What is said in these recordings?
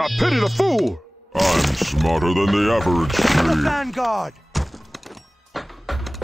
I pity the fool! I'm smarter than the average tree. Vanguard!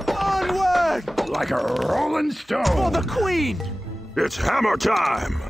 Onward! Like a rolling stone! For the Queen! It's hammer time!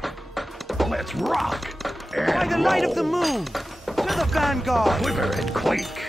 Let's rock. And By the light of the moon! To the Vanguard! Quiver and quake.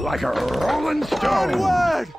Like a rolling stone. Onward!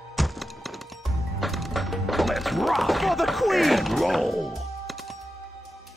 Let's rock. For the Queen! And roll.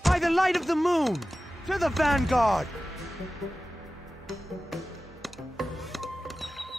By the light of the moon! To the Vanguard!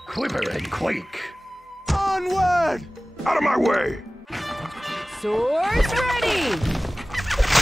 Quiver and quake. Onward! Out of my way! Swords ready!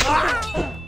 Incoming!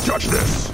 Can't touch this!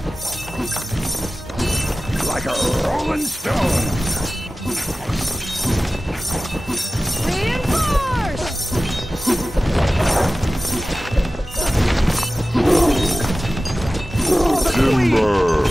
Like a rolling stone. Reinforce! Timber.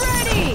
Ready!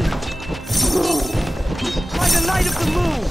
The light of the moon!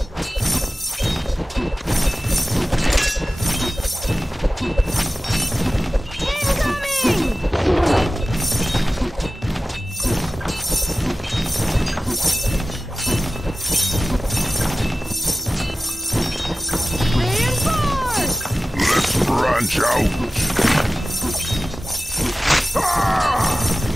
Tchau.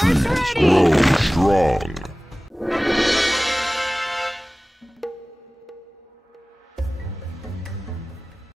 Trees grow strong.